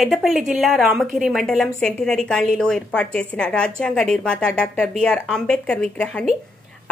పెద్దపల్లి జిల్లా రామగిరి మండలం సెంటినరీ కాలనీలో ఏర్పాటు చేసిన రాజ్యాంగ నిర్మాత డాక్టర్ బిఆర్ అంబేద్కర్ విగ్రహాన్ని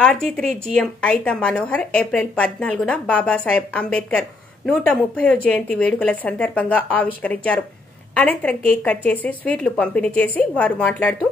R G three G M Aitha Manohar April పద్నాలుగున బాబాసాహెబ్ అంబేద్కర్ నూట ముప్పయో జయంతి వేడుకల సందర్భంగా ఆవిష్కరించారు. అనంతరం కేక్ కట్ చేసి స్వీట్లు పంపిణీ చేసి వారు మాట్లాడుతూ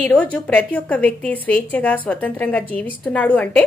ఈ రోజు ప్రతి ఒక్క వ్యక్తి స్వేచ్ఛగా స్వతంత్రంగా జీవిస్తున్నాడు అంటే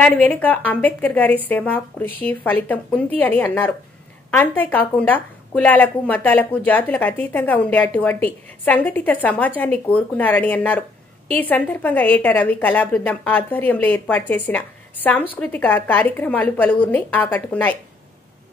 దాని వెనుక అంబేద్కర్ గారి శ్రమ కృషి ఫలితం ఉంది అని అన్నారు. అంతేకాకుండా కులాలకు మతాలకు జాతులకు అతీతంగా ఉండే అటువంటి సంఘటిత సమాజాన్ని కోరుకున్నారని అన్నారు. ఈ సందర్భంగా ఏటా రవి కళాబృందం ఆధ్వర్యంలో ఏర్పాటు చేసిన సాంస్కృతిక కార్యక్రమాలు పలువురిని ఆకట్టుకున్నాయి.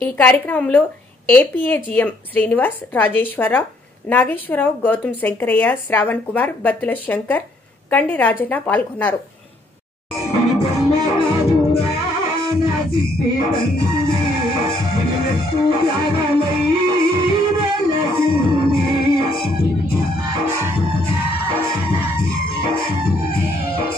ఈ కార్యక్రమంలో ఏపీఏజీఎం శ్రీనివాస్ రాజేశ్వరరావు నాగేశ్వరరావు గౌతమ్ శంకరయ్య శ్రావణ్ కుమార్ బత్తుల శంకర్ కండి రాజన్న పాల్గొన్నారు.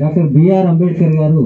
డాక్టర్ బిఆర్ అంబేద్కర్ గారు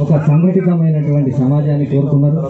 ఒక సంఘటితమైనటువంటి సమాజాన్ని కోరుకున్నారు.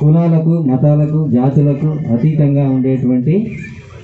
కులాలకు మతాలకు జాతులకు అతీతంగా ఉండేటువంటి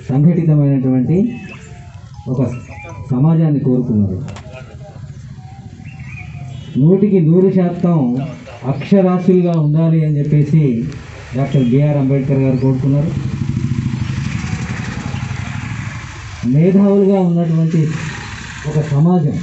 సంఘటితమైనటువంటి ఒక సమాజాన్ని కోరుకున్నారు. నూటికి నూరు శాతం అక్షరాస్యులుగా ఉండాలి అని చెప్పేసి డాక్టర్ బిఆర్ అంబేద్కర్ గారు కోరుకున్నారు. మేధావులుగా ఉన్నటువంటి ఒక సమాజం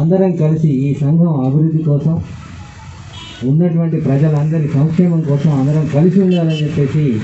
అందరం కలిసి ఈ సంఘం అభివృద్ధి కోసం ఉన్నటువంటి ప్రజలందరి సంక్షేమం కోసం అందరం కలిసి ఉండాలని చెప్పేసి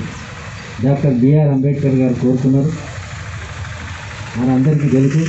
డాక్టర్ బిఆర్ అంబేద్కర్ గారు కోరుకున్నారు మనందరికీ తెలుసు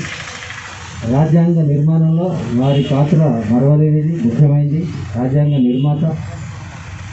రాజ్యాంగ నిర్మాణంలో వారి పాత్ర మరవలేనిది ముఖ్యమైనది రాజ్యాంగ నిర్మాత.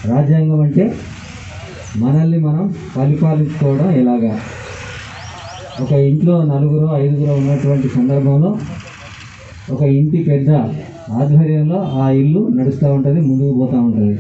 రాజ్యాంగం అంటే మనల్ని మనం పరిపాలించుకోవడం ఎలాగా? ఒక ఇంట్లో నలుగురు ఐదుగురు ఉన్నటువంటి సందర్భంలో ఒక ఇంటి పెద్ద ఆధ్వర్యంలో ఆ ఇల్లు నడుస్తూ ఉంటుంది ముందుకు పోతూ ఉంటుంది.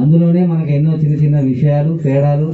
అందులోనే మనకు ఎన్నో చిన్న చిన్న విషయాలు తేడాలు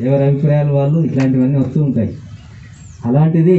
ఎవరి అభిప్రాయాలు వాళ్ళు ఇట్లాంటివన్నీ వస్తూ ఉంటాయి. అలాంటిది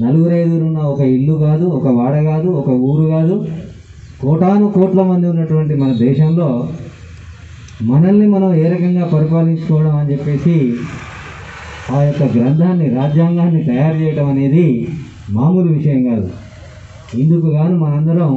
నలుగురు ఐదుగురు ఉన్న ఒక ఇల్లు కాదు ఒక వాడ కాదు ఒక ఊరు కాదు కోటాను కోట్ల మంది ఉన్నటువంటి మన దేశంలో మనల్ని మనం ఏ రకంగా పరిపాలించుకోవడం అని చెప్పేసి ఆ యొక్క గ్రంథాన్ని రాజ్యాంగాన్ని తయారు చేయడం అనేది మామూలు విషయం కాదు. ఇందుకు గాను మనందరం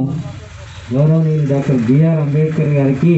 గౌరవనీయులు డాక్టర్ బిఆర్ అంబేద్కర్ గారికి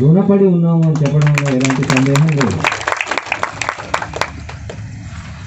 రుణపడి ఉన్నాము అని చెప్పడంలో ఎలాంటి సందేహం లేదు.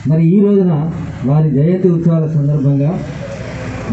మరి ఈ రోజున వారి జయంతి ఉత్సవాల సందర్భంగా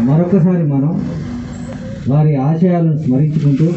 మరొకసారి మనం వారి ఆశయాలను స్మరించుకుంటూ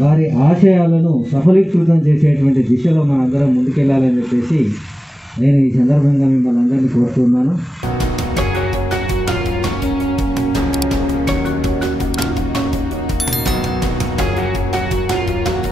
వారి ఆశయాలను సఫలీకృతం చేసేటువంటి దిశలో మనందరం ముందుకెళ్ళాలని చెప్పేసి నేను ఈ సందర్భంగా మిమ్మల్ని అందరినీ కోరుతున్నాను